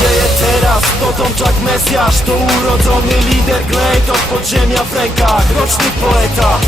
Dzieje teraz, dotąd jak Mesjasz To urodzony lider Glejt od podziemia w rękach. Roczny poeta.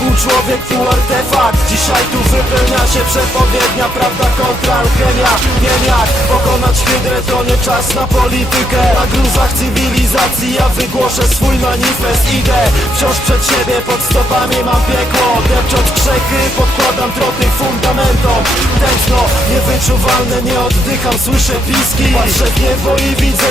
Pół człowiek, pół artefakt. Dzisiaj tu wypełnia się przepowiednia Prawda kontra alchemia. Wiem jak pokonać hydrę To nie czas na politykę. Na gruzach cywilizacji Ja wygłoszę swój manifest. Idę wciąż przed siebie Pod stopami mam piekło. Depcząc grzechy Podkładam troty fundamentom. Tętno niewyczuwalne Nie oddycham, słyszę piski. Patrzę w niebo i widzę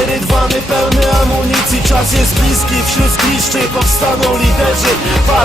rydwany pełny amunicji. Czas jest bliski Wśród zgliszczy powstaną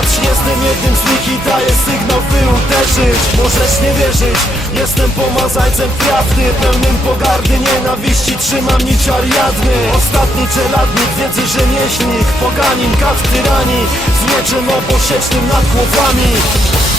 liderzy Patrz, jestem jednym z nich i daję sygnał by uderzyć. Możesz nie wierzyć, jestem pomazańcem prawdy Pełnym pogardy, nienawiści, trzymam nić Ariadny Ostatni czeladnik, wiedzy rzemieślnik Poganin, kat tyranii Z mieczem obosiecznym nad głowami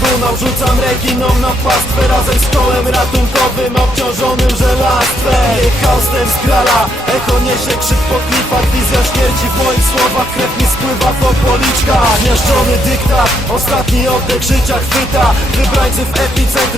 trybunał, rzucam reginom na pastwę Razem z kołem ratunkowym, obciążonym żelastwem. Jej haustem z grala, echo niesie krzyk po klifach Wizja śmierci w moich słowach, krew mi spływa po policzkach. Zmiażdżony dyktat, ostatni oddech życia chwyta Wybrańcy w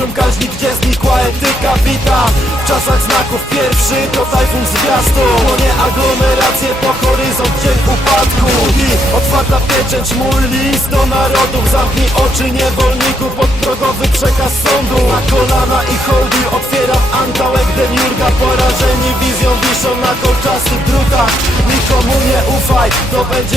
epicentrum kaźni, gdzie znikła etyka Witam w czasach znaków pierwszy, to tajfun zwiastu Płonie aglomeracje po horyzont, dzień upadku. I otwarta pieczęć, mój list do narodów. Zamknij oczy niewolniku, podprogowy przekaz sądu. Na kolana i hołdy otwieram antałek demiurga Porażeni wizją wiszą na kolczastych drutach Nikomu nie ufaj, to będzie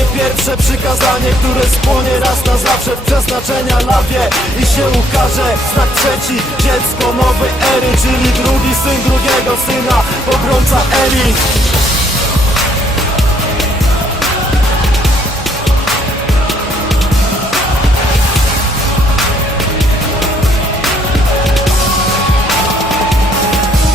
pierwsze przykazanie Które spłonie raz na zawsze w przeznaczenia lawie I się ukaże znak trzeci, dziecko nowej ery Czyli drugi syn drugiego syna, pogromca elit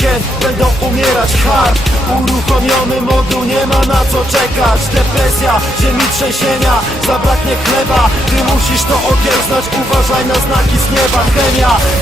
okien, będą umierać hard. Uruchomiony moduł, nie ma na co czekać. Depresja, ziemi trzęsienia, zabraknie chleba. Ty musisz to okiełznać, uważaj na znaki z nieba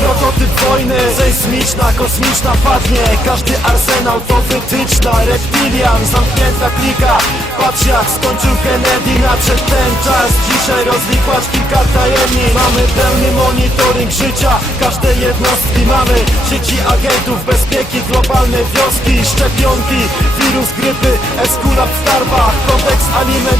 Prototyp wojny, sejsmiczna, kosmiczna padnie. Każdy arsenał to wytyczna, reptilian, zamknięta klika Patrz jak skończył Kennedy, nadszedł ten czas. Dzisiaj rozwikłać kilka tajemnic. Mamy pełny monitoring życia. Każdej jednostki mamy. Sieci agentów, bezpieki, globalne wioski Szczepionki, wirus grypy Eskulap kodeks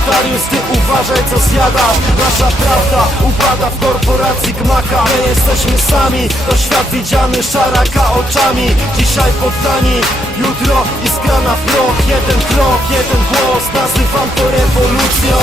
alimentarius Ty uważaj co zjadasz Nasza prawda upada w korporacji gmaka My jesteśmy sami, to świat widziany szaraka oczami Dzisiaj poddani, jutro iskra na proch Jeden krok, jeden głos, nazywam to rewolucją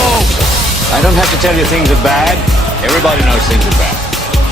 I don't have to tell you things are bad. Everybody knows things are bad.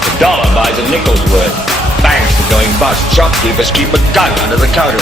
The dollar buys a nickel's worth. Banks are going bust. Shopkeepers keep a gun under the counter.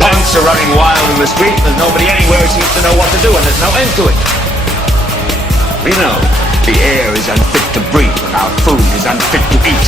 Punks are running wild in the street. There's nobody anywhere who seems to know what to do, and there's no end to it. We know the air is unfit to breathe, and our food is unfit to eat.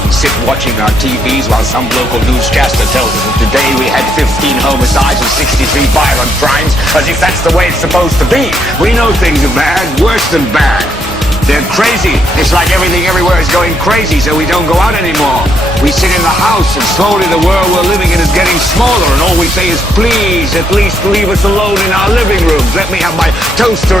We sit watching our TVs while some local newscaster tells us that today we had 15 homicides and 63 violent crimes, as if that's the way it's supposed to be. We know things are bad, worse than bad. They're crazy. It's like everything everywhere is going crazy, so we don't go out anymore. We sit in the house, and slowly the world we're living in is getting smaller, and all we say is, please, at least leave us alone in our living rooms. Let me have my toaster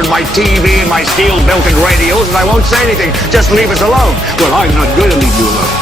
and my TV and my steel-belted radios, and I won't say anything. Just leave us alone. Well, I'm not going to leave you alone.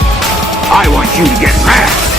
I want you to get mad.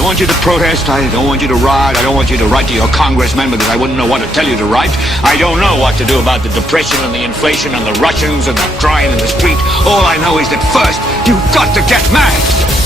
I don't want you to protest. I don't want you to riot. I don't want you to write to your congressman because I wouldn't know what to tell you to write. I don't know what to do about the depression and the inflation and the Russians and the crime in the street. All I know is that first, you've got to get mad.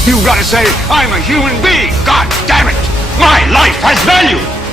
You've got to say, I'm a human being. God damn it. My life has value.